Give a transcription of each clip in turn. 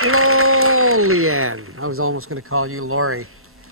Hello, Leanne. I was almost going to call you Lori.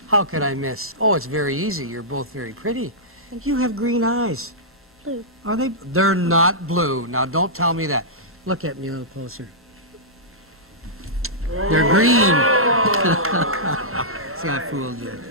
How could I miss? Oh, it's very easy. You're both very pretty. You have green eyes. Blue. Are they? They're not blue. Now, don't tell me that. Look at me a little closer. They're green. See, I fooled you.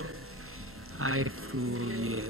I fooled you.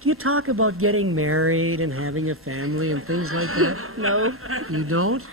Do you talk about getting married and having a family and things like that? No. You don't?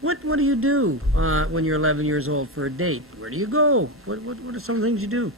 What What do you do uh, when you're 11 years old for a date? Where do you go? What What, what are some things you do?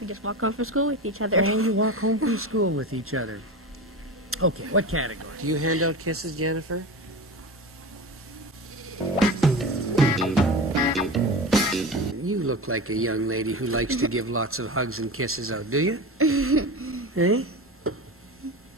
We just walk home from school with each other. Oh, you walk home from school with each other. Okay, what category? Do you hand out kisses, Jennifer? You look like a young lady who likes to give lots of hugs and kisses out, do you? eh?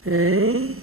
Eh?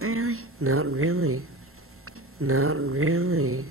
Not really. Not really. Not really.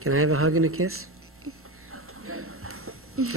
Can I have a hug and a kiss?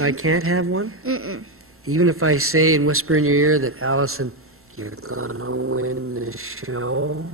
I can't have one? Mm-mm. Even if I say and whisper in your ear that Allison, you're gonna win the show.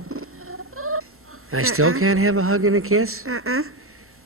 I uh-uh. still can't have a hug and a kiss? Uh-uh.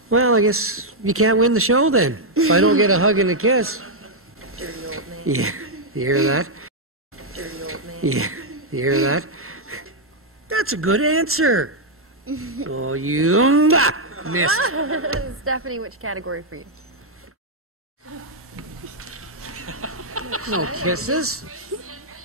Well, I guess you can't win the show then. If I don't get a hug and a kiss. Dirty old man. Yeah, you hear that? Dirty old man. Yeah, you hear that? That's a good answer. oh, you ah, missed. Stephanie, which category for you? No kisses.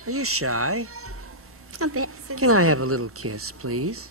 Are you shy? A bit. Can I have a little kiss, please?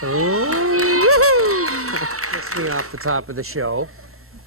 Oh, kiss me off the top of the show.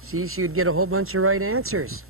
See, she would get a whole bunch of right answers.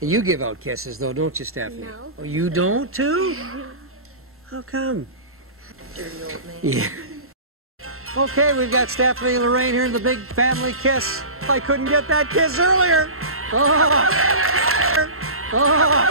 You give out kisses, though, don't you, Stephanie? No. Oh, you don't, too? How come? Dirty old man. Yeah. Okay, we've got Stephanie and Lorraine here in the big family kiss. I couldn't get that kiss earlier. Oh. Oh.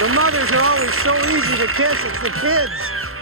The mothers are always so easy to kiss. It's the kids.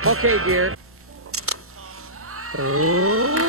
Okay, dear. Oh.